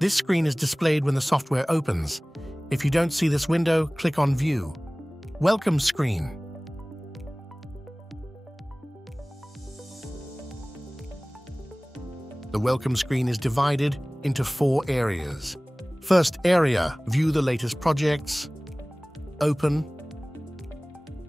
This screen is displayed when the software opens. If you don't see this window, click on View. Welcome screen. The welcome screen is divided into four areas. First area, view the latest projects, open,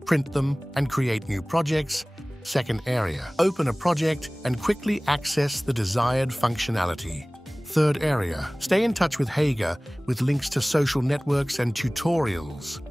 print them, and create new projects. Second area, open a project and quickly access the desired functionality. Third area, stay in touch with Hager with links to social networks and tutorials.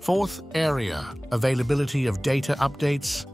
Fourth area, availability of data updates.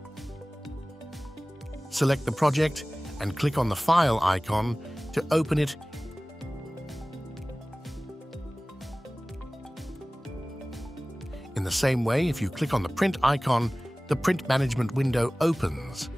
Select the project and click on the File icon to open it In the same way, if you click on the Print icon, the Print Management window opens.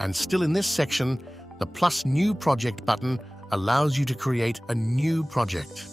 And still in this section, the Plus New Project button allows you to create a new project.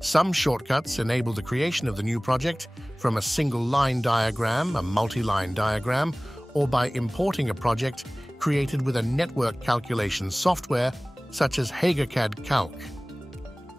Some shortcuts enable the creation of the new project from a single line diagram, a multi-line diagram, or by importing a project created with a network calculation software such as HagerCAD Calc.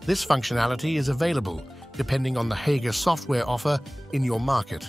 This functionality is available depending on the Hager software offer in your market.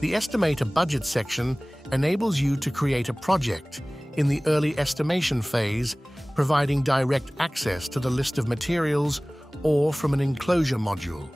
The Estimate a Budget section enables you to create a project in the early estimation phase, providing direct access to the list of materials or from an enclosure module.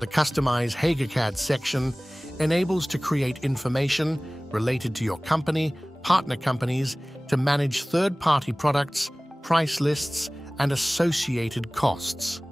The Customize HagerCAD section enables to create information related to your company, partner companies, to manage third-party products, price lists, and associated costs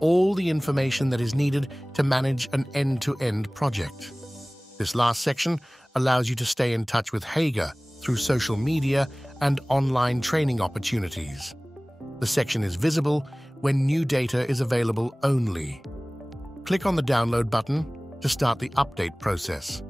all the information that is needed to manage an end-to-end -end project. This last section allows you to stay in touch with Hager through social media and online training opportunities. The section is visible when new data is available only. Click on the download button to start the update process.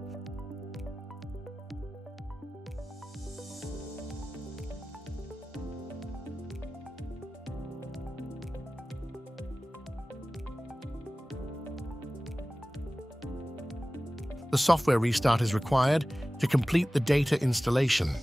The software restart is required to complete the data installation.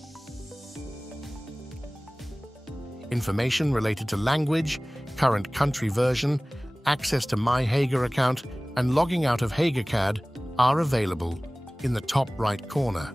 Information related to language, current country version, access to My Hager account, and logging out of HagerCAD are available in the top right corner.